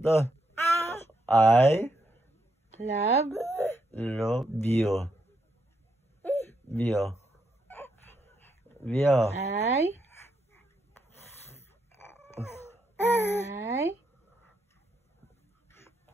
The I Love. love you. You. You. I. I.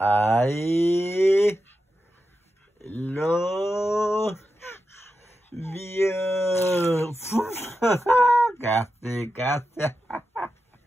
I love you. Casi, casi.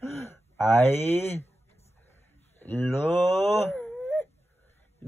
I love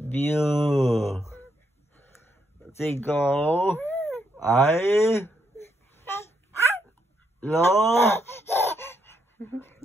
you. Cinco. I love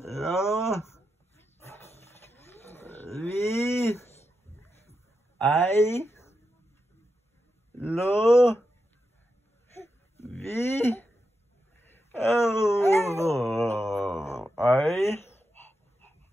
love we I love we oh I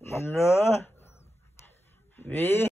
love 喂。